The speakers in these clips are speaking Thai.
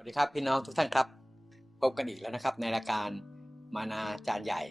วัสดีครับพี่น้องทุกท่านครับพบกันอีกแล้วนะครับ ในรายการมานาจารย์ใหญ่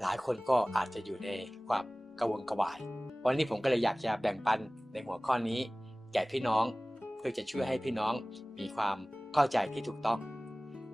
หลายคนก็อาจจะอยู่ในความกังวลกระวาย วันนี้ผมก็เลยอยากจะแบ่งปันในหัวข้อนี้แก่พี่น้องเพื่อจะช่วยให้พี่น้องมีความเข้าใจที่ถูกต้อง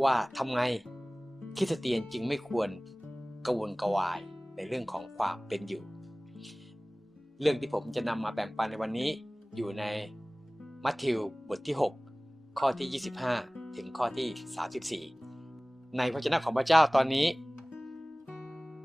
ว่าทำไงคริสเตียนจึงไม่ควรกังวลกระวายในเรื่องของความเป็นอยู่ เรื่องที่ผมจะนำมาแบ่งปันในวันนี้อยู่ในมัทธิวบทที่ 6 ข้อที่ 25 ถึงข้อที่ 34 ในพระเจ้าของพระเจ้าตอนนี้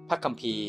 พระคัมภีร์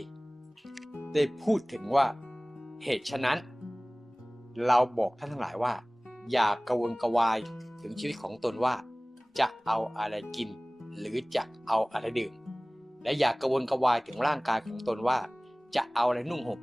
ได้พูดถึงว่าเหตุฉะนั้น เราบอกท่านทั้งหลายว่า อย่ากกระวนกระวายถึงชีวิตของตนว่า จะเอาอะไรกิน หรือจะเอาอะไรดื่ม และอย่ากกระวนกระวายถึงร่างกายของตนว่า จะเอาอะไรนุ่งห่ม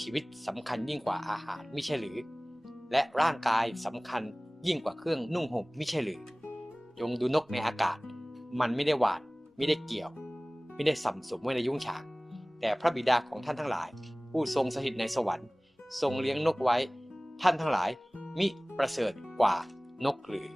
ชีวิตสำคัญยิ่งกว่าอาหารไม่ใช่หรือ และร่างกายสำคัญยิ่งกว่าเครื่องนุ่งห่มไม่ใช่หรือ จงดูนกในอากาศ มันไม่ได้หวาด ไม่ได้เกี่ยว ไม่ได้สัมสมไว้ในยุ้งฉาง แต่พระบิดาของท่านทั้งหลาย ผู้ทรงสถิตในสวรรค์ ทรงเลี้ยงนกไว้ ท่านทั้งหลาย มิประเสริฐกว่านกหรือ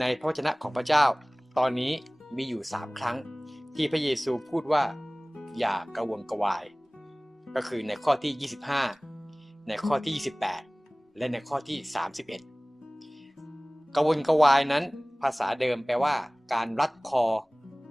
ในพระวจนะของพระเจ้า ตอนนี้มีอยู่สามครั้ง ที่พระเยซูพูดว่า อย่ากระวนกระวาย ก็คือในข้อที่ 25 ในข้อที่ 28 และในข้อที่ 31กระวนกระวายนั้น ภาษาเดิมแปลว่า การรัดคอ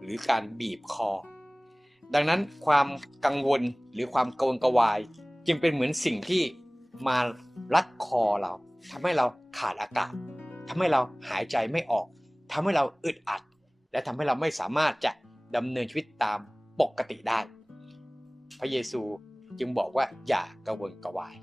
หรือการบีบคอ ดังนั้นความกังวลหรือความกระวนกวาย จึงเป็นเหมือนสิ่งที่มารัดคอเราทำให้เราขาดอากาศทำให้เราหายใจไม่ออกทำให้เราอึดอัด และทำให้เราไม่สามารถจะดำเนินชีวิตตามปกติได้ พระเยซูจึงบอกว่าอย่ากระวนกวาย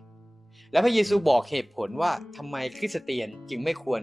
และพระเยซูบอกเหตุผลว่าทำไมคริสเตียนจึงไม่ควร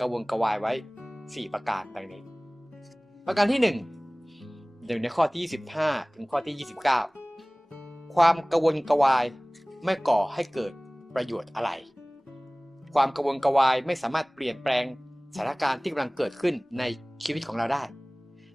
กระวนกวายไว้ 4 ประการดังนี้ ประการที่ 1 เดี๋ยวในข้อที่ 25 ถึงข้อที่ 29 ความกระวนกระวายไม่ก่อให้เกิดประโยชน์อะไร ความกระวนกระวายไม่สามารถเปลี่ยนแปลงสถานการณ์ที่กำลังเกิดขึ้นในชีวิตของเราได้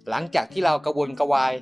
หลังจากที่เรากระวนกระวาย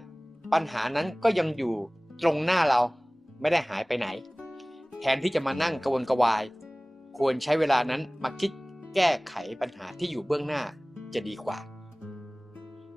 ปัญหานั้นก็ยังอยู่ตรงหน้าเราไม่ได้หายไปไหน แทนที่จะมานั่งกระวนกระวาย ควรใช้เวลานั้นมาคิดแก้ไขปัญหาที่อยู่เบื้องหน้า จะดีกว่า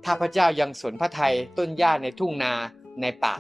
ถ้าพระเจ้ายังสนพระทัยต้นหญ้าในทุ่งนาในป่า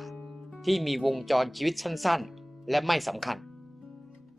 ที่มีวงจรชีวิตสั้นๆ และไม่สำคัญ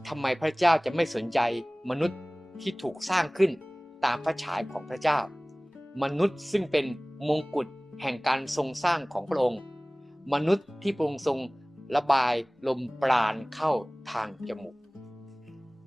ทำไมพระเจ้าจะไม่สนใจมนุษย์ที่ถูกสร้างขึ้นตามพระฉายของพระเจ้า มนุษย์ซึ่งเป็นมงกุฎแห่งการทรงสร้างของพระองค์ มนุษย์ที่พระองค์ทรงระบายลมปราณเข้าทางจมูก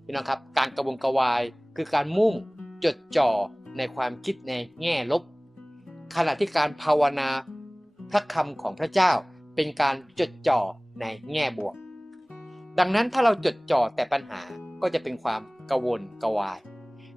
พี่น้องครับ การกระวนกระวายคือการมุ่งจดจ่อ ในความคิดในแง่ลบ ขณะที่การภาวนาพระคำของพระเจ้าเป็นการจดจ่อในแง่บวก ดังนั้นถ้าเราจดจ่อแต่ปัญหาก็จะเป็นความกระวนกวาย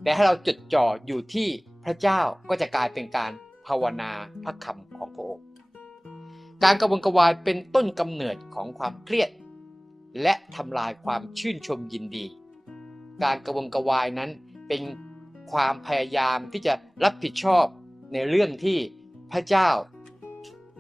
แต่ถ้าเราจดจ่ออยู่ที่พระเจ้าก็จะกลายเป็นการภาวนาพระคำของพระองค์ การกระวนกระวายเป็นต้นกำเนิดของความเครียด และทำลายความชื่นชมยินดี การกระวนกระวายนั้นเป็น ความพยายามที่จะรับผิดชอบในเรื่องที่พระเจ้า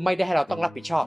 ไม่ได้ให้เราต้องรับผิดชอบ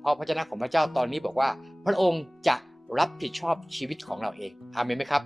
เพราะพระเจ้าของพระเจ้าตอนนี้บอกว่า พระองค์จะรับผิดชอบชีวิตของเราเองอาเมนไหมครับ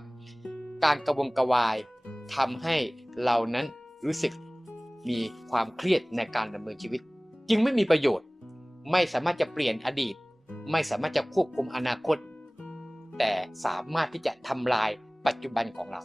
การกระวนกระวายทำให้เรานั้นรู้สึกมีความเครียดในการดำเนินชีวิต จึงไม่มีประโยชน์ ไม่สามารถจะเปลี่ยนอดีต ไม่สามารถจะควบคุมอนาคต แต่สามารถที่จะทำลายปัจจุบันของเรา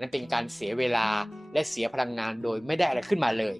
นั่นเป็นการเสียเวลาและเสียพลังงานโดยไม่ได้อะไรขึ้นมาเลย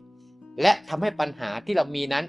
และทำให้ปัญหาที่เรามีนั้น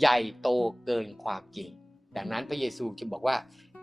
ใหญ่โตเกินความจริง ดังนั้นพระเยซูจึงบอกว่า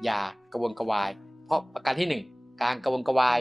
อย่ากระวนกระวาย เพราะประการที่หนึ่งการกระวนกระวาย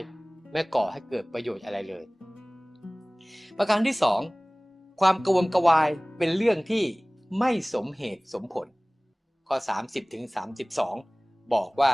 ไม่ก่อให้เกิดประโยชน์อะไรเลย ประการที่สองความกระวนกระวายเป็นเรื่องที่ไม่สมเหตุสมผล ข้อ 30ถึง32 บอกว่า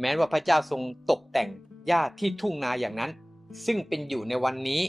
แม้ว่าพระเจ้าทรงตกแต่งหญ้าที่ทุ่งนาอย่างนั้น ซึ่งเป็นอยู่ในวันนี้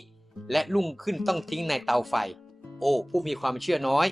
และรุ่งขึ้นต้องทิ้งในเตาไฟ โอ้ผู้มีความเชื่อน้อย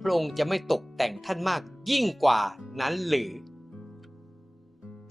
พระองค์จะไม่ตกแต่งท่านมากยิ่งกว่านั้นหรือ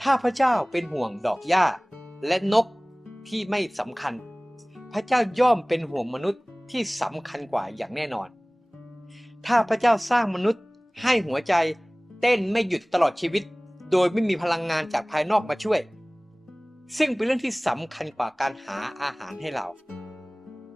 ถ้าพระเจ้าเป็นห่วงดอกหญ้า และนกที่ไม่สำคัญ พระเจ้าย่อมเป็นห่วงมนุษย์ที่สำคัญกว่าอย่างแน่นอน ถ้าพระเจ้าสร้างมนุษย์ให้หัวใจเต้นไม่หยุดตลอดชีวิต โดยไม่มีพลังงานจากภายนอกมาช่วย ซึ่งเป็นเรื่องที่สำคัญกว่าการหาอาหารให้เรา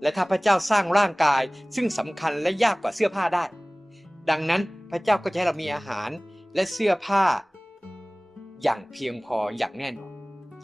และถ้าพระเจ้าสร้างร่างกายซึ่งสำคัญและยากกว่าเสื้อผ้าได้ ดังนั้นพระเจ้าก็จะให้เรามีอาหารและเสื้อผ้า อย่างเพียงพออย่างแน่นอน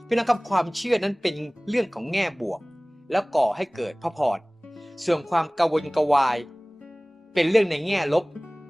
พี่น้องครับความเชื่อนั้นเป็นเรื่องของแง่บวก แล้วก่อให้เกิดพระพรส่วนความกังวลกวาย เป็นเรื่องในแง่ลบ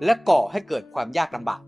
และก่อให้เกิดความยากลำบาก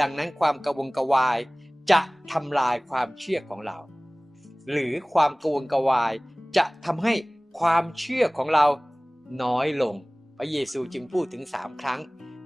ดังนั้นความกังวลกวายจะทำลายความเชื่อของเรา หรือความกังวลกวาย จะทำให้ความเชื่อของเราน้อยลง พระเยซูจึงพูดถึง 3 ครั้ง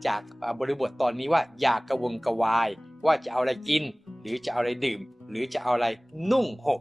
จากบริบทตอนนี้ว่าอย่ากระวนกระวาย ว่าจะเอาอะไรกิน หรือจะเอาอะไรดื่ม หรือจะเอาอะไรนุ่งห่ม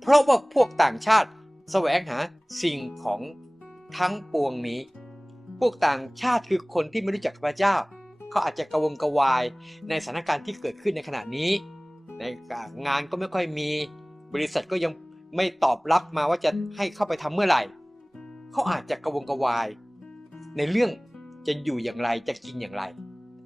เพราะว่าพวกต่างชาติแสวงหาสิ่งของทั้งปวงนี้ พวกต่างชาติคือคนที่ไม่รู้จักพระเจ้า เขาอาจจะกระวนกระวายในสถานการณ์ที่เกิดขึ้นในขณะนี้ ในงานก็ไม่ค่อยมี บริษัทก็ยังไม่ตอบรับมาว่าจะให้เข้าไปทำเมื่อไหร่ เขาอาจจะกระวนกระวาย ในเรื่องจะอยู่อย่างไรจะกินอย่างไร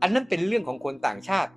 อันนั้นเป็นเรื่องของคนต่างชาติ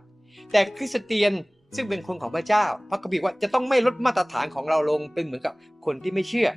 แต่คริสเตียนซึ่งเป็นคนของพระเจ้า พระคัมภีร์ว่าจะต้องไม่ลดมาตรฐานของเราลงเป็นเหมือนกับคนที่ไม่เชื่อ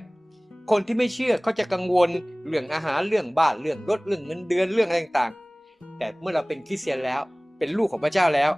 คนที่ไม่เชื่อเขาจะกังวลเรื่องอาหารเรื่องบ้านเรื่องรถเรื่องเงินเดือนเรื่องอะไรต่างๆ แต่เมื่อเราเป็นคริสเตียนแล้วเป็นลูกของพระเจ้าแล้ว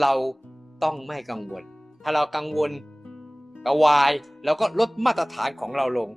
เราต้องไม่กังวล ถ้าเรากังวล กระวายแล้วก็ลดมาตรฐานของเราลง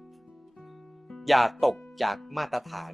อย่าตกจากมาตรฐาน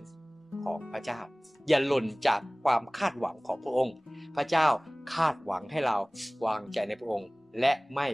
ของพระเจ้า อย่าหล่นจากความคาดหวังของพระองค์ พระเจ้าคาดหวังให้เราวางใจในพระองค์ และไม่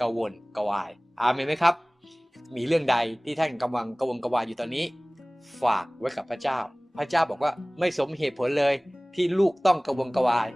กังวลกระวาย อาเมนไหมครับ มีเรื่องใดที่ท่านกำลังกังวลกระวายอยู่ตอนนี้ ฝากไว้กับพระเจ้า พระเจ้าบอกว่าไม่สมเหตุผลเลยที่ลูกต้องกังวลกระวาย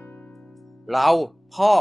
เราพ่อ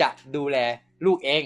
จะดูแลลูกเอง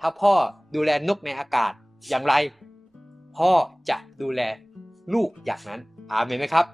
ถ้าพ่อดูแลนกในอากาศอย่างไร พ่อจะดูแลลูกอย่างนั้นอาเมนไหมครับ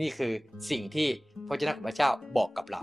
นี่คือสิ่งที่พระเจ้าของพระเจ้าบอกกับเรา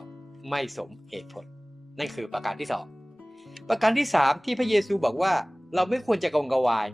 ไม่สมเหตุผล นั่นคือประการที่สองประการที่สามที่พระเยซูบอกว่าเราไม่ควรจะกังวลกระวาย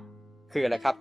คืออะไรครับ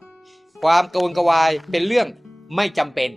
ความกังวลกระวายเป็นเรื่องไม่จำเป็น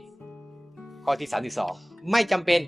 ข้อที่32ไม่จำเป็น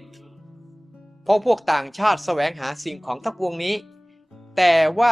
เพราะพวกต่างชาติแสวงหาสิ่งของทั้งปวงนี้ แต่ว่า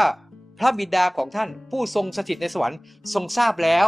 พระบิดาของท่านผู้ทรงสถิตในสวรรค์ทรงทราบแล้ว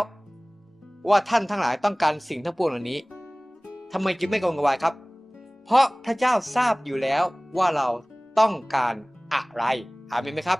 ว่าท่านทั้งหลายต้องการสิ่งทั้งปวงเหล่านี้ทำไมจึงไม่กังวลครับ เพราะพระเจ้าทราบอยู่แล้วว่าเราต้องการอะไรอามนไหมครับ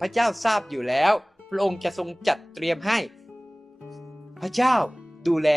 พระเจ้าทราบอยู่แล้ว พระองค์จะทรงจัดเตรียมให้ พระเจ้าดูแล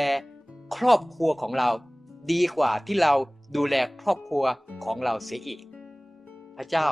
ครอบครัวของเรา ดีกว่าที่เราดูแลครอบครัวของเราเสียอีก พระเจ้า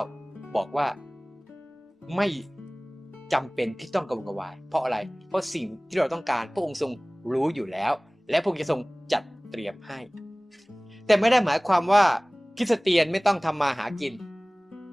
บอกว่าไม่ จำเป็นที่ต้องกังวลกระวาย เพราะอะไร เพราะสิ่งที่เราต้องการพระองค์ทรงรู้อยู่แล้ว และพระองค์จะทรงจัดเตรียมให้ แต่ไม่ได้หมายความว่าคริสเตียนไม่ต้องทำมาหากิน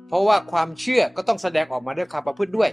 เพราะว่าความเชื่อก็ต้องแสดงออกมาด้วยความประพฤติด้วย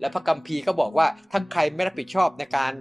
และพระกัมภีร์ก็บอกว่าถ้าใครไม่รับผิดชอบในการ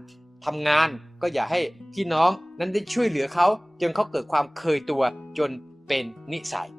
ทำงานก็อย่าให้พี่น้องนั้นได้ช่วยเหลือเขาจนเขาเกิดความเคยตัวจนเป็นนิสัย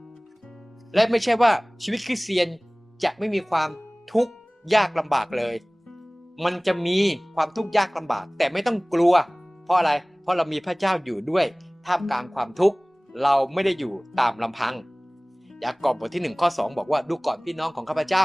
และไม่ใช่ว่าชีวิตคริสเตียนจะไม่มีความทุกข์ ยากลำบากเลย มันจะมีความทุกข์ยากลำบาก แต่ไม่ต้องกลัว เพราะอะไร เพราะเรามีพระเจ้าอยู่ด้วยท่ามกลางความทุกข์เราไม่ได้อยู่ตามลำพัง ยากอบบทที่1ข้อ2 บอกว่าดูก่อนพี่น้องของข้าพเจ้า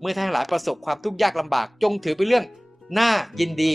เมื่อท่านหลายประสบความทุกข์ยากลำบาก จงถือเป็นเรื่องน่ายินดี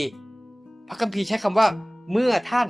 พระคัมภีร์ใช้คำว่า เมื่อท่าน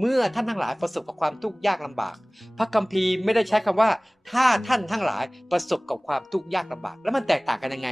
เมื่อท่านทั้งหลายประสบกับความทุกข์ยากลำบาก พระคัมภีร์ไม่ได้ใช้คำว่า ถ้าท่านทั้งหลายประสบกับความทุกข์ยากลำบาก แล้วมันแตกต่างกันยังไง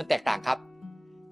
มันแตกต่างครับ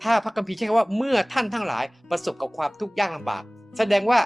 ถ้าพระคัมภีร์ใช้คำว่าเมื่อท่านทั้งหลายประสบกับความทุกข์ยากลำบาก แสดงว่า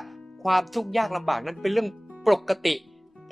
ความทุกข์ยากลำบากนั้นเป็นเรื่องปกติ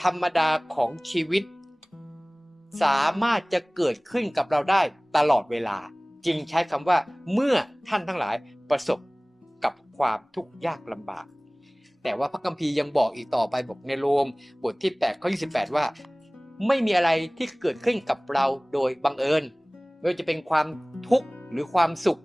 ธรรมดาของชีวิต สามารถจะเกิดขึ้นกับเราได้ตลอดเวลา จึงใช้คำว่าเมื่อท่านทั้งหลายประสบกับความทุกข์ยากลำบาก แต่ว่าพระคัมภีร์ยังบอกอีกต่อไปบอกในโรมบทที่8ข้อ28 ว่า ไม่มีอะไรที่เกิดขึ้นกับเราโดยบังเอิญ ไม่ว่าจะเป็นความทุกข์หรือความสุข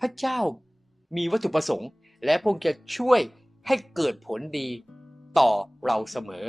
พระเจ้ามีวัตถุประสงค์ และพระองค์จะช่วยให้เกิดผลดีต่อเราเสมอ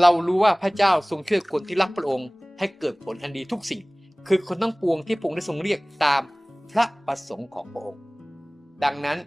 เรารู้ว่าพระเจ้าทรงช่วยคนที่รักพระองค์ ให้เกิดผลอันดีทุกสิ่ง คือคนทั้งปวงที่พระองค์ได้ทรงเรียกตามพระประสงค์ของพระองค์ ดังนั้น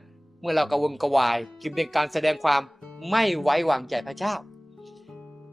เมื่อเรากระวนกระวายจึงเป็นการแสดงความไม่ไว้วางใจพระเจ้า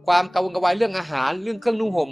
ความกระวนกระวายเรื่องอาหารเรื่องเครื่องนุ่งห่ม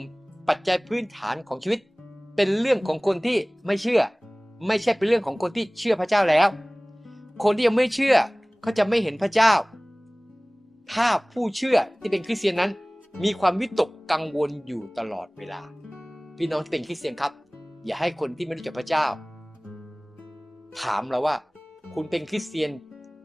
ปัจจัยพื้นฐานของชีวิต เป็นเรื่องของคนที่ไม่เชื่อ ไม่ใช่เป็นเรื่องของคนที่เชื่อพระเจ้าแล้ว คนที่ยังไม่เชื่อเขาจะไม่เห็นพระเจ้า ถ้าผู้เชื่อที่เป็นคริสเตียนนั้น มีความวิตกกังวลอยู่ตลอดเวลา พี่น้องที่เป็นคริสเตียนครับ อย่าให้คนที่ไม่รู้จักพระเจ้า ถามเราว่า คุณเป็นคริสเตียน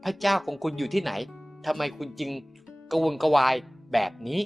พระเจ้าของคุณอยู่ที่ไหนทำไมคุณจึงกระวนกระวายแบบนี้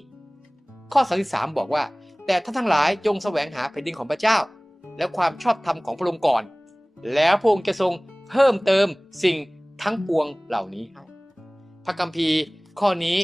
ข้อ33บอกว่า แต่ท่านทั้งหลายจงแสวงหาแผ่นดินของพระเจ้า และความชอบธรรมของพระองค์ก่อน แล้วพระองค์จะทรงเพิ่มเติมสิ่งทั้งปวงเหล่านี้ให้พระคัมภีร์ข้อนี้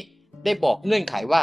ได้บอกเงื่อนไขว่า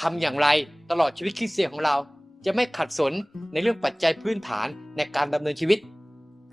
ทำอย่างไรตลอดชีวิตคริสเตียนของเรา จะไม่ขัดสนในเรื่องปัจจัยพื้นฐานในการดำเนินชีวิต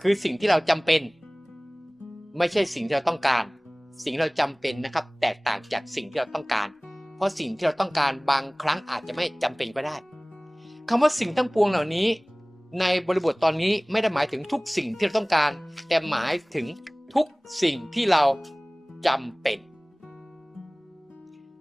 คือสิ่งที่เราจำเป็น ไม่ใช่สิ่งที่เราต้องการ สิ่งเราจำเป็นนะครับ แตกต่างจากสิ่งที่เราต้องการ เพราะสิ่งที่เราต้องการบางครั้งอาจจะไม่จำเป็นก็ได้คำว่าสิ่งทั้งปวงเหล่านี้ ในบริบทตอนนี้ไม่ได้หมายถึงทุกสิ่งที่เราต้องการ แต่หมายถึงทุกสิ่งที่เราจำเป็น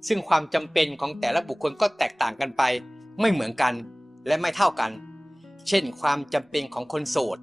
ซึ่งความจำเป็นของแต่ละบุคคลก็แตกต่างกันไป ไม่เหมือนกันและไม่เท่ากัน เช่น ความจำเป็นของคนโสด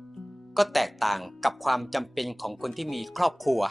ก็แตกต่างกับความจำเป็นของคนที่มีครอบครัว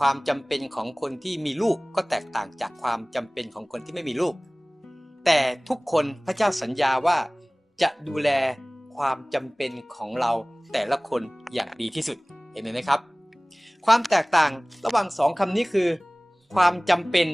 ความจำเป็นของคนที่มีลูกก็แตกต่างจากความจำเป็นของคนที่ไม่มีลูก แต่ทุกคนพระเจ้าสัญญาว่าจะดูแลความจำเป็นของเราแต่ละคนอย่างดีที่สุดเห็นไหมครับ ความแตกต่างระหว่างสองคำนี้คือ ความจำเป็น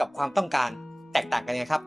กับความต้องการแตกต่างกันไงครับ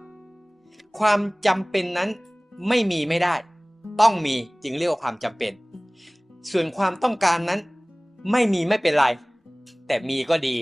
ความจำเป็นนั้นไม่มีไม่ได้ ต้องมีจึงเรียกว่าความจำเป็น ส่วนความต้องการนั้นไม่มีไม่เป็นไร แต่มีก็ดี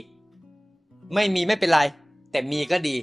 ไม่มีไม่เป็นไร แต่มีก็ดี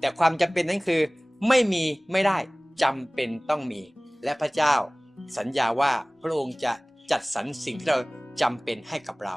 แต่ความจำเป็นนั้นคือ ไม่มีไม่ได้จำเป็นต้องมี และพระเจ้าสัญญาว่าพระองค์จะจัดสรรสิ่งที่เราจำเป็นให้กับเรา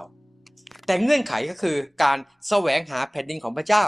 แต่เงื่อนไขก็คือการแสวงหาแผ่นดินของพระเจ้า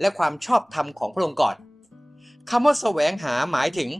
และความชอบธรรมของพระองค์ก่อนคำว่าแสวงหาหมายถึง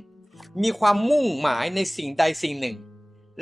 มีความมุ่งหมายในสิ่งใดสิ่งหนึ่ง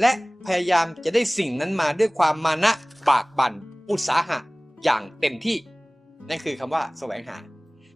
และพยายามจะได้สิ่งนั้นมาด้วยความมานะบากบัน่น อุตสาหะอย่างเต็มที่ นั่นคือคำว่าแสวงหา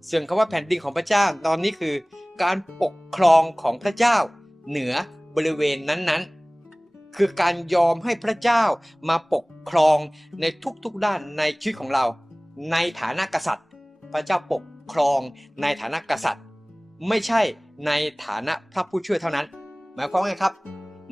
ส่วนคำว่าแผ่นดินของพระเจ้าตอนนี้คือ การปกครองของพระเจ้า เหนือบริเวณนั้นๆ คือการยอมให้พระเจ้ามาปกครองในทุกๆด้านในชีวิตของเรา ในฐานะกษัตริย์ พระเจ้าปกครองในฐานะกษัตริย์ ไม่ใช่ในฐานะพระผู้ช่วยเท่านั้น หมายความว่าไงครับ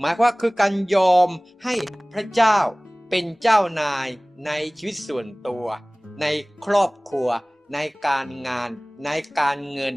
หมายความว่าคือการยอมให้พระเจ้า เป็นเจ้านายในชีวิตส่วนตัว ในครอบครัว ในการงาน ในการเงิน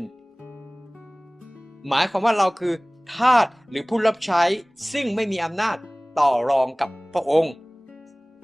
หมายความว่าเราคือทาสหรือผู้รับใช้ซึ่งไม่มีอำนาจต่อรองกับพระองค์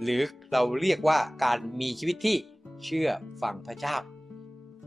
หรือเราเรียกว่าการมีชีวิตที่เชื่อฟังพระเจ้า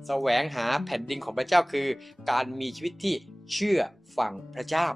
แสวงหาแผ่นดินของพระเจ้าคือ การมีชีวิตที่เชื่อฟังพระเจ้า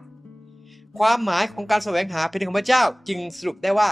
ความหมายของการแสวงหาแผ่นดินของพระเจ้าจึงสรุปได้ว่า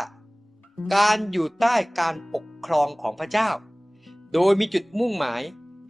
การอยู่ใต้การปกครองของพระเจ้า โดยมีจุดมุ่งหมาย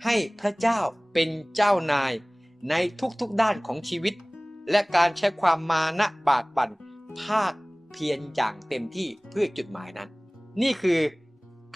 ให้พระเจ้าเป็นเจ้านายในทุกๆด้านของชีวิต และการใช้ความมานะบากบั่นภาคเพียรอย่างเต็มที่เพื่อจุดหมายนั้น นี่คือ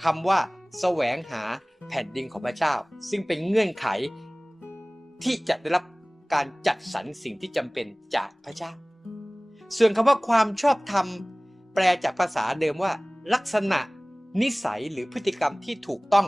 คำว่าแสวงหาแผ่นดินของพระเจ้า ซึ่งเป็นเงื่อนไขที่จะได้รับการจัดสรรสิ่งที่จำเป็นจากพระเจ้า ส่วนคำว่าความชอบธรรม แปลจากภาษาเดิมว่า ลักษณะนิสัยหรือพฤติกรรมที่ถูกต้อง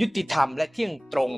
ยุติธรรมและเที่ยงตรง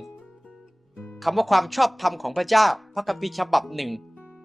คำว่าความชอบธรรมของพระเจ้า พระคัมภีร์ฉบับหนึ่ง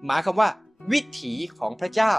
หมายคำว่า วิถีของพระเจ้า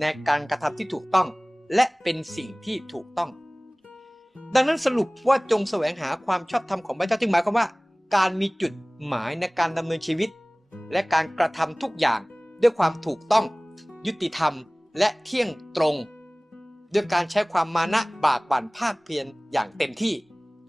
ในการกระทำที่ถูกต้อง และเป็นสิ่งที่ถูกต้อง ดังนั้นสรุปว่าจงแสวงหาความชอบธรรมของพระเจ้าจึงหมายความว่า การมีจุดหมายในการดำเนินชีวิต และการกระทำทุกอย่างด้วยความถูกต้อง ยุติธรรม และเที่ยงตรงด้วยการใช้ความมานะบากบั่นภาคเพียรอย่างเต็มที่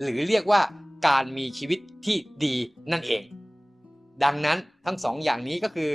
หรือเรียกว่าการมีชีวิตที่ดีนั่นเอง ดังนั้นทั้งสองอย่างนี้ก็คือ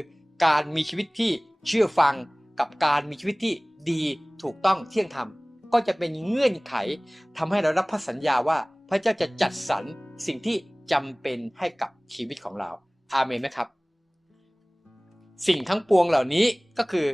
การมีชีวิตที่เชื่อฟังกับการมีชีวิตที่ดีถูกต้องเที่ยงธรรม ก็จะเป็นเงื่อนไขทำให้เรารับพระสัญญาว่าพระเจ้าจะจัดสรรสิ่งที่จำเป็นให้กับชีวิตของเรา อาเมนไหมครับ สิ่งทั้งปวงเหล่านี้ก็คือ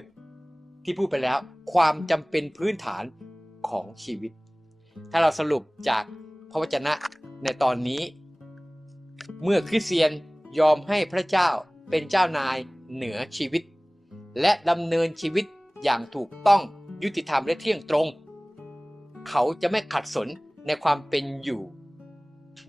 ที่พูดไปแล้ว ความจำเป็นพื้นฐานของชีวิต ถ้าเราสรุปจากพระวจนะในตอนนี้ เมื่อคริสเตียนยอมให้พระเจ้าเป็นเจ้านายเหนือชีวิต และดำเนินชีวิตอย่างถูกต้องยุติธรรมและเที่ยงตรง เขาจะไม่ขัดสนในความเป็นอยู่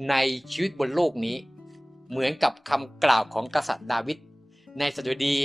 ในชีวิตบนโลกนี้ เหมือนกับคำกล่าวของกษัตริย์ดาวิดในสดุดี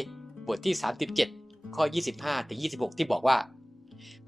บทที่ 37 ข้อ 25ถึง26 ที่บอกว่า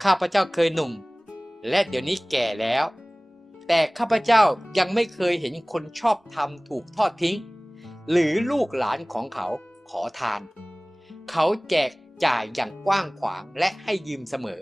ข้าพเจ้าเคยหนุ่ม และเดี๋ยวนี้แก่แล้ว แต่ข้าพเจ้ายังไม่เคยเห็นคนชอบธรรมถูกทอดทิ้ง หรือลูกหลานของเขาขอทาน เขาแจกจ่ายอย่างกว้างขวางและให้ยืมเสมอ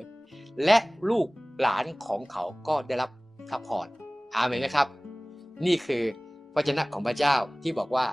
และลูกหลานของเขาก็ได้รับพระพรอาเมนไหมครับ นี่คือพระเจ้าของพระเจ้าที่บอกว่า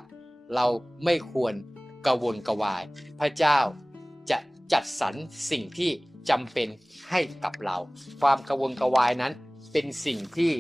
เราไม่ควรกระวนกระวาย พระเจ้า จัดสรรสิ่งที่จำเป็นให้กับเรา ความกระวนกระวายนั้นเป็นสิ่งที่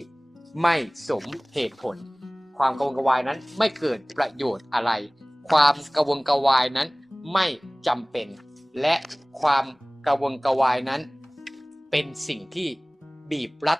ไม่สมเหตุผล ความกระวนกระวายนั้นไม่เกิดประโยชน์อะไร ความกระวนกระวายนั้นไม่จำเป็น และความกระวนกระวายนั้น เป็นสิ่งที่บีบรัด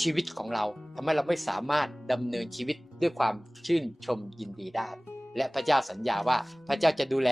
ชีวิตของเราทำให้เราไม่สามารถดำเนินชีวิตด้วยความชื่นชมยินดีได้ และพระเจ้าสัญญาว่าพระเจ้าจะดูแล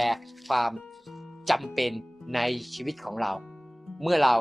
ความจำเป็น ในชีวิตของเรา เมื่อเรา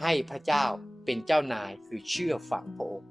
ให้พระเจ้าเป็นเจ้านายคือเชื่อฟังพระองค์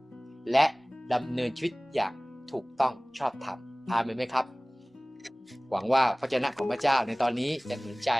และดำเนินชีวิตอย่างถูกต้องชอบธรรมอาเมนไหมครับ หวังว่าพระเจ้าของพระเจ้าในตอนนี้จะหนุนใจ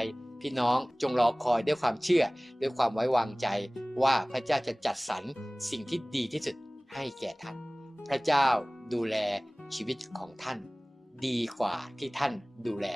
พี่น้องจงรอคอยด้วยความเชื่อด้วยความไว้วางใจว่าพระเจ้าจะจัดสรรสิ่งที่ดีที่สุดให้แก่ท่าน พระเจ้าดูแลชีวิตของท่าน ดีกว่าที่ท่านดูแล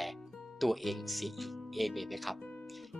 ตัวเองสิเอเมนไหมครับ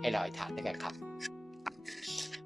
ให้เราอธิษฐานด้วยกันครับ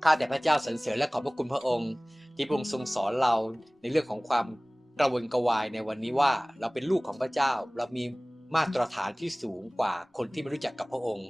ข้าแต่พระเจ้าสรรเสริญและขอบพระคุณพระองค์ ที่พระองค์ทรงสอนเราในเรื่องของความกระวนกระวายในวันนี้ว่าเราเป็นลูกของพระเจ้า เรามีมาตรฐานที่สูงกว่าคนที่ไม่รู้จักกับพระองค์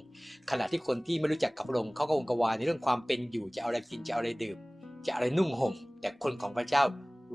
ขณะที่คนที่ไม่รู้จักกับพระองค์เขาก็วนกระวายในเรื่องความเป็นอยู่จะเอาอะไรกินจะเอาอะไรดื่ม จะอะไรนุ่งห่ม แต่คนของพระเจ้า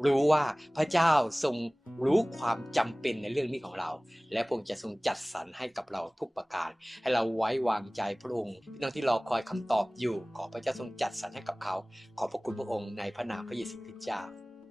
รู้ว่าพระเจ้าทรงรู้ความจำเป็นในเรื่องนี้ของเรา และพระองค์จะทรงจัดสรรให้กับเราทุกประการ ให้เราไว้วางใจพระองค์พี่น้องที่รอคอยคำตอบอยู่ขอพระเจ้าทรงจัดสรรให้กับเขา ขอบพระคุณพระองค์ในพระนามพระเยซูคริสต์เจ้า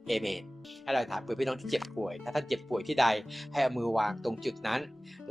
เอเมนให้เราถามเผื่อพี่น้องที่เจ็บป่วย ถ้าท่านเจ็บป่วยที่ใด ให้เอามือวางตรงจุดนั้น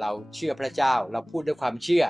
เราเชื่อพระเจ้า เราพูดด้วยความเชื่อ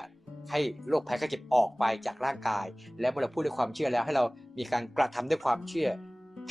ให้โรคภัยไข้เจ็บออกไปจากร่างกาย และเมื่อเราพูดด้วยความเชื่อแล้วให้เรามีการกระทำด้วยความเชื่อ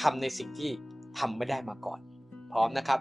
ทำในสิ่งที่ ทำไม่ได้มาก่อน พร้อมนะครับ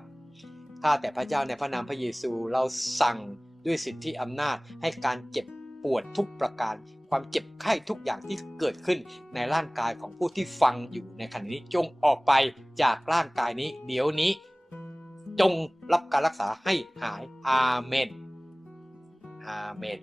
ข้าแต่พระเจ้าในพระนามพระเยซูเราสั่งด้วยสิทธิอำนาจให้การเจ็บปวดทุกประการ ความเจ็บไข้ทุกอย่างที่เกิดขึ้นในร่างกายของผู้ที่ฟังอยู่ในขณะนี้จงออกไปจากร่างกายนี้ เดี๋ยวนี้ จงรับการรักษาให้หายอาเมนอาเมน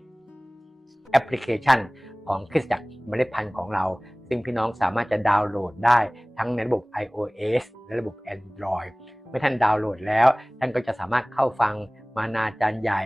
แอปพลิเคชันของคริสตจักรเมล็ดพันธุ์ของเรา ซึ่งพี่น้องสามารถจะดาวน์โหลดได้ทั้งในระบบ iOS และระบบ Android เมื่อท่านดาวน์โหลดแล้ว ท่านก็จะสามารถเข้าฟังมานาจารย์ใหญ่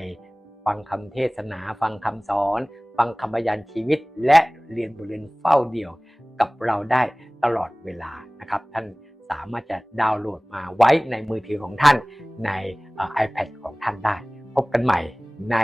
ฟังคำเทศนา ฟังคำสอน ฟังคำบรรยายชีวิต และเรียนบทเรียนเฝ้าเดี่ยวกับเราได้ตลอดเวลานะครับท่านสามารถจะดาวน์โหลดมาไว้ในมือถือของท่านใน iPad ของท่านได้ พบกันใหม่ใน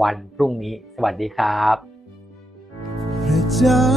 วันพรุ่งนี้ สวัสดีครับ เจ้า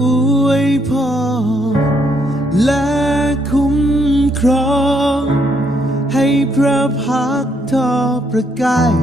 อวยพรและคุ้มครอง ให้พระพักทอประกาย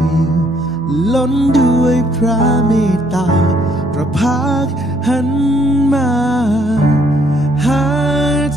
ล้นด้วยพระเมตตา พระพักหันมา หา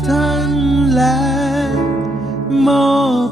ท่านและมอบ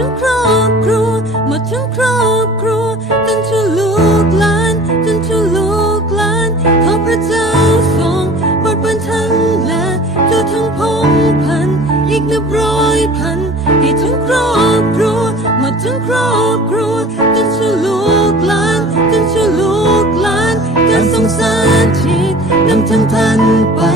ทั้งครอบครัวหมดทั้งครอบ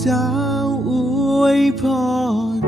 เจ้าอวยพร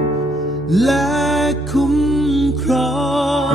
และคุ้มครอง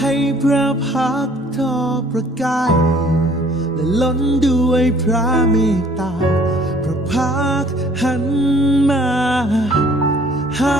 ให้พระพักทอประกาย และล้นด้วยพระเมตตา พระพักหันมา หา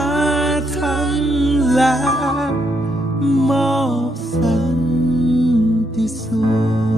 ท่านและมอบสันติสุข